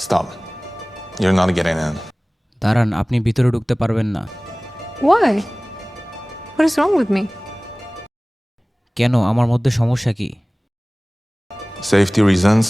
Stop. You're not getting in. দাঁড়ান আপনি ভিতরে ঢুকতে পারবেন না Why? What is wrong with me? কেন আমার মধ্যে সমস্যা কি Safety reasons?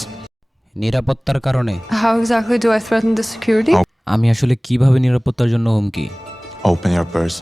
নিরাপত্তার কারণে How exactly do I threaten the security? Oh. আমি আসলে কীভাবে নিরাপত্তার জন্য হুমকি Open your purse.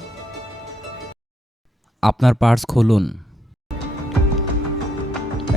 আপনার পার্স খুলুন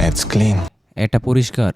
It's clean. এটা পরিষ্কার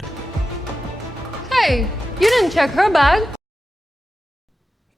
Hey, you didn't check her bag.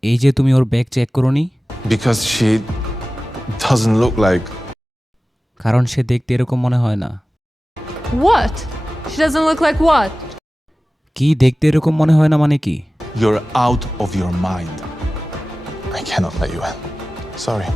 এই যে তুমি ওর ব্যাগ চেক করনি Because she doesn't look like. কারণ সে দেখতে এরকম মনে হয় না What? She doesn't look like what? কি দেখতে এরকম মনে হয় না মানে কি You're out of your mind. I cannot let you in. Sorry.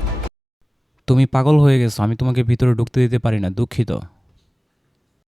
তুমি পাগল হয়ে গেছো আমি তোমাকে ভিতরে ঢুকতে দিতে পারি না দুঃখিত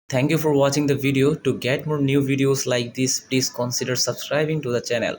Thank you for watching the video. To get more new videos like this, please consider subscribing to the channel.